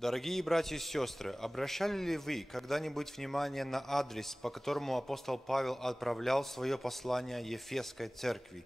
Дорогие братья и сестры, обращали ли вы когда-нибудь внимание на адрес, по которому апостол Павел отправлял свое послание Ефесской церкви,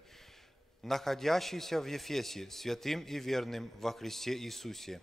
находящейся в Ефесе, святым и верным во Христе Иисусе?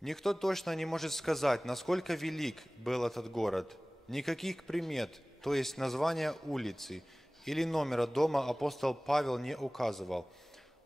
Никто точно не может сказать, насколько велик был этот город. Никаких примет, то есть названия улицы или номера дома апостол Павел не указывал.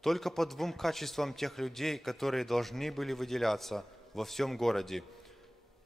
Только по двум качествам тех людей, которые должны были выделяться – во всем городе,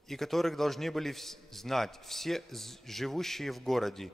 и которых должны были знать все живущие в городе,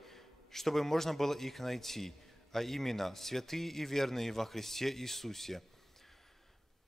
чтобы можно было их найти, а именно святые и верные во Христе Иисусе.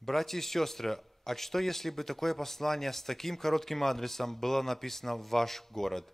Братья и сестры, а что если бы такое послание с таким коротким адресом было написано в ваш город?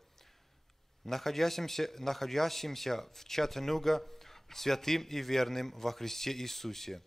Находящимся, находящимся в Чаттануга, святым и верным во Христе Иисусе.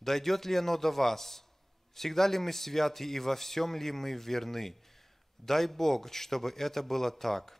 Дойдет ли оно до вас – Всегда ли мы святы и во всем ли мы верны? Дай Бог, чтобы это было так.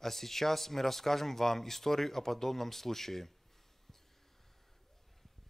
А сейчас мы расскажем вам историю о подобном случае.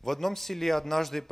В одном селе однажды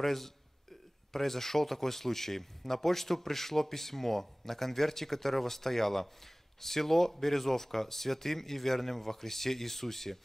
произошел такой случай. На почту пришло письмо, на конверте которого стояло «Село Березовка, святым и верным во Христе Иисусе».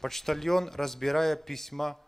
Почтальон, разбирая письма,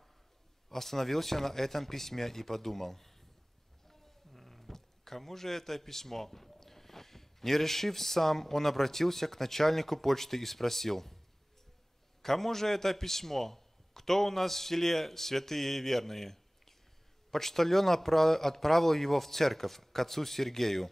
остановился на этом письме и подумал – Кому же это письмо? Не решив сам, он обратился к начальнику почты и спросил. Кому же это письмо? Кто у нас в селе святые и верные? Почтальон отправил его в церковь, к отцу Сергею.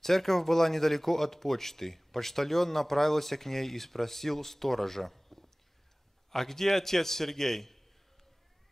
Церковь была недалеко от почты. Почтальон направился к ней и спросил сторожа. А где отец Сергей?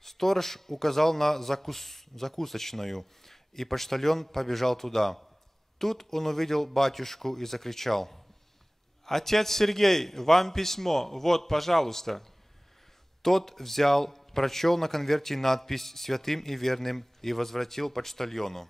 Сторож указал на закус... закусочную – и почтальон побежал туда. Тут он увидел батюшку и закричал. «Отец Сергей, вам письмо, вот, пожалуйста». Тот взял, прочел на конверте надпись «Святым и верным» и возвратил почтальону.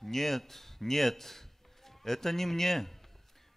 «Нет, нет, это не мне.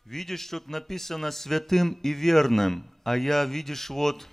Видишь, тут написано «святым и верным», а я, видишь, вот...»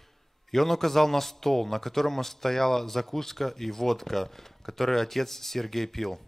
И он указал на стол, на котором стояла закуска и водка, который отец Сергей пил.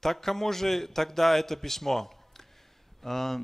Так кому же тогда это письмо? А,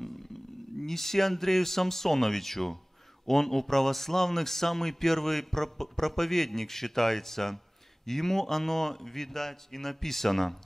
неси Андрею Самсоновичу. Он у православных самый первый проповедник считается. Ему оно, видать, и написано.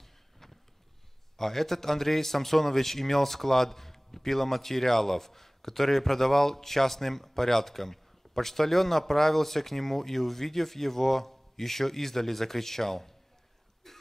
А этот Андрей Самсонович имел склад пиломатериалов, который продавал частным порядком. Почтальон направился к нему и, увидев его, еще издали закричал.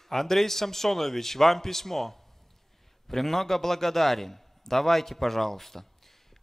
Андрей Самсонович, вам письмо. Премного благодарен. Давайте, пожалуйста.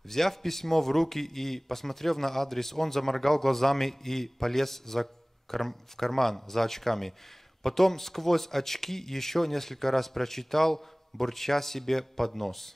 Взяв письмо в руки и посмотрев на адрес, он заморгал глазами и полез за кар... в карман за очками. Потом сквозь очки еще несколько раз прочитал, бурча себе под нос.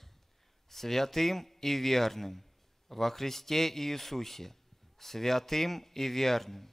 Святым и верным во Христе Иисусе, святым и верным.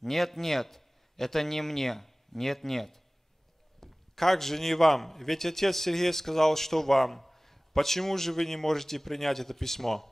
Нет, нет, это не мне. Нет, нет. Как же не вам? Ведь отец Сергей сказал, что вам. Почему же вы не можете принять это письмо?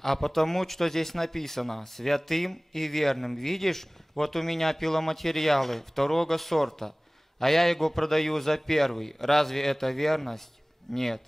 А потому, что здесь написано, святым и верным. Видишь, вот у меня пиломатериалы второго сорта, а я его продаю за первый. Разве это верность? Нет.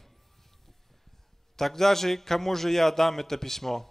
Тогда же кому же я дам это письмо?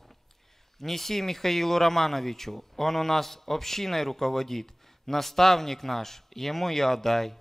Неси Михаилу Романовичу, он у нас общиной руководит, наставник наш, ему и отдай.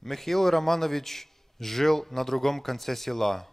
Михаил Романович жил на другом конце села.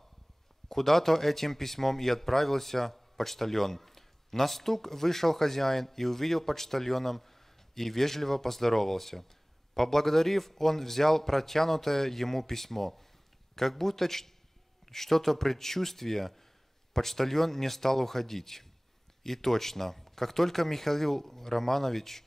Куда-то этим письмом и отправился почтальон. На стук вышел хозяин и увидел почтальоном и вежливо поздоровался. Поблагодарив, он взял протянутое ему письмо. Как будто что-то предчувствие, почтальон не стал уходить. И точно, как только Михаил Романович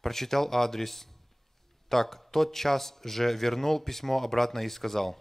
прочитал адрес, так тот час же вернул письмо обратно и сказал.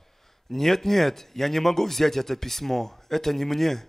Нет, нет, я не могу взять это письмо, это не мне.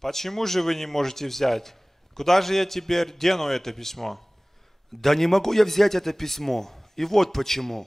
Почему же вы не можете взять? Куда же я теперь дену это письмо? Да не могу я взять это письмо. И вот почему.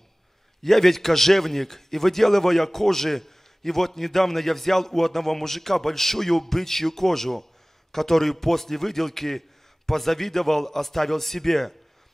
Я ведь кожевник, и выделывая кожи, и вот недавно я взял у одного мужика большую бычью кожу – которую после выделки позавидовал, оставил себе,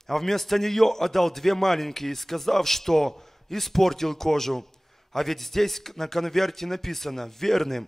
а вместо нее отдал две маленькие, сказав, что испортил кожу. А ведь здесь на конверте написано «верным».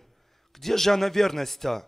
Где же она верность-то?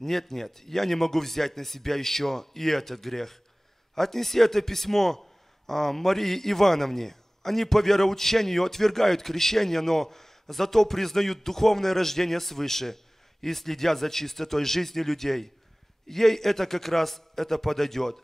Нет, нет, я не могу взять на себя еще и этот грех. Отнеси это письмо а, Марии Ивановне. Они по вероучению отвергают крещение, но зато признают духовное рождение свыше и следят за чистотой жизни людей. Ей это как раз это подойдет,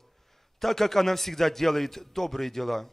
так как она всегда делает добрые дела.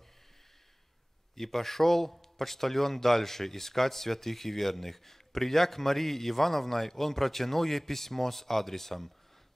И пошел почтальон дальше искать святых и верных. Придя к Марии Ивановной, он протянул ей письмо с адресом.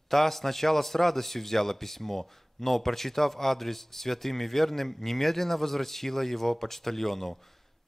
Та сначала с радостью взяла письмо, но, прочитав адрес святым и верным, немедленно возвратила его почтальону,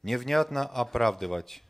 невнятно оправдывать.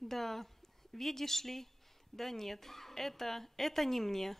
Да, видишь ли, да нет, это, это не мне.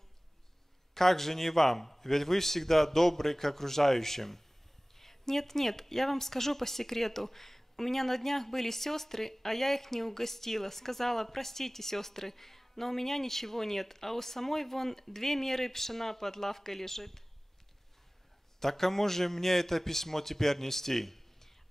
Как же не вам? Ведь вы всегда добры к окружающим. Нет, нет, я вам скажу по секрету. У меня на днях были сестры, а я их не угостила. Сказала, простите, сестры, но у меня ничего нет, а у самой вон две меры пшена под лавкой лежит. Так кому же мне это письмо теперь нести?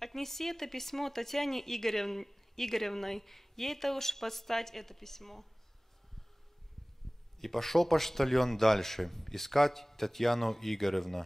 Отнеси это письмо Татьяне Игорев... Игоревной. Ей-то уж подстать это письмо. И пошел почтальон дальше, искать Татьяну Игоревну.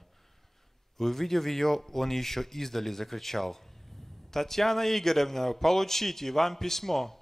Увидев ее, он еще издали закричал. Татьяна Игоревна, получите вам письмо.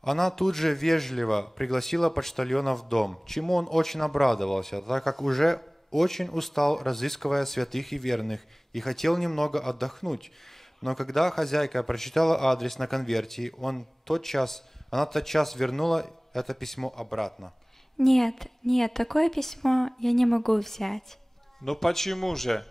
Она тут же вежливо пригласила почтальона в дом, чему он очень обрадовался, так как уже очень устал, разыскивая святых и верных, и хотел немного отдохнуть. Но когда хозяйка прочитала адрес на конверте, он тотчас, она тотчас вернула это письмо обратно. Нет, нет, такое письмо я не могу взять. Но почему же?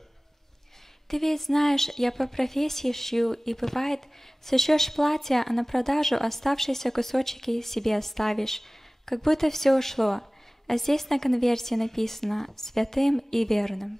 Ты ведь знаешь, я по профессии шью, и бывает, сошьешь платье, а на продажу оставшиеся кусочки себе оставишь, как будто все ушло, а здесь на конверте написано «святым и верным».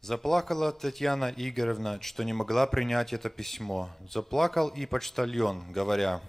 Заплакала Татьяна Игоревна, что не могла принять это письмо. Заплакал и почтальон, говоря,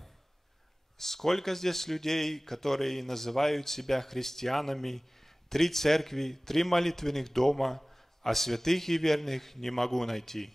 Сколько здесь людей, которые называют себя христианами, три церкви, три молитвенных дома, а святых и верных не могу найти.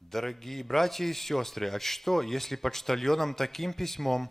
Дорогие братья и сестры, а что, если почтальоном таким письмом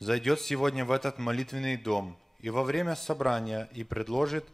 зайдет сегодня в этот молитвенный дом и во время собрания и предложит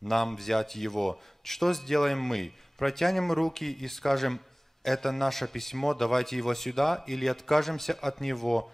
нам взять его, что сделаем мы? Протянем руки и скажем, это наше письмо, давайте его сюда, или откажемся от него,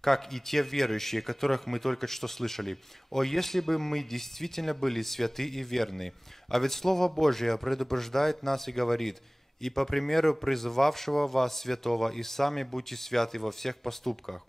как и те верующие, которых мы только что слышали. О, если бы мы действительно были святы и верны! А ведь Слово Божье предупреждает нас и говорит, и по примеру призывавшего вас святого, и сами будьте святы во всех поступках.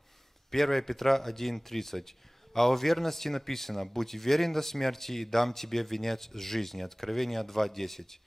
1 Петра 1.30. А о верности написано, будь верен до смерти, и дам тебе венец жизни. Откровение 2.10.